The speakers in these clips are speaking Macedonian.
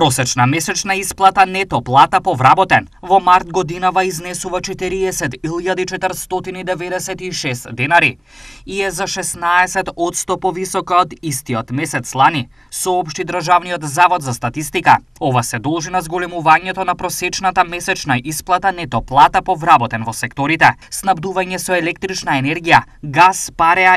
Просечна месечна исплата нето плата по вработен во март годинава изнесува 40.496 денари. И е за 16 од повисока од истиот месец лани, соопшти Државниот завод за статистика. Ова се должи на зголемувањето на просечната месечна исплата нето плата по вработен во секторите, снабдување со електрична енергија, газ, пареа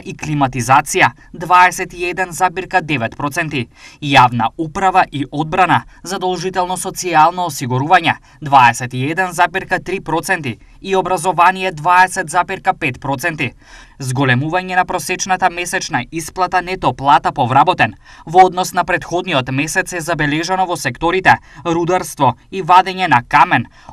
и климатизација 21,9%, јавна управа и одбрана задолжително социјално осигурување 21,3% и образование 20,5%. Зголемување на просечната месечна исплата нето плата по вработен во однос на предходниот месец е забележано во секторите рударство и вадење на камен,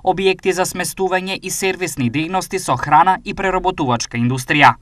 објекти за сместување и сервисни дејности со храна и преработувачка индустрија.